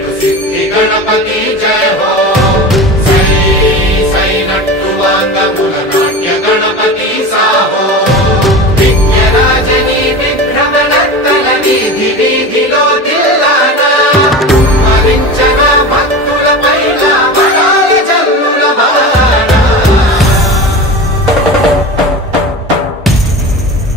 गणपति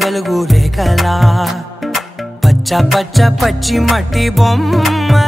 వెలుగు రేఖలా. పచ్చ పచ్చ పచ్చి మట్టి బొమ్మ.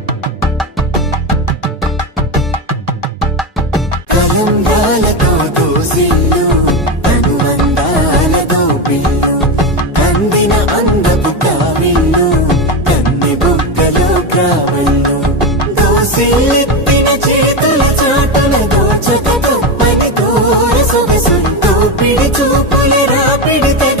చేతుల చాటున దోచుట తప్పని కోరసొగసు దోపిడి చూపుల రాపిడి తెగ